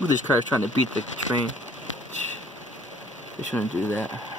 Look at these cars trying to beat the train. They shouldn't do that.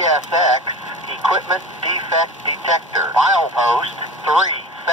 CSX Equipment Defect Detector. Milepost 378.0.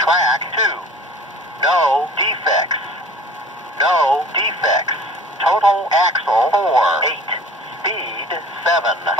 Track 2. No defects. No defects. Total axle 4. 8. Speed 7. 5.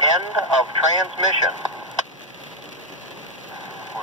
End of transmission. 48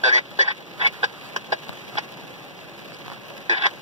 Steady you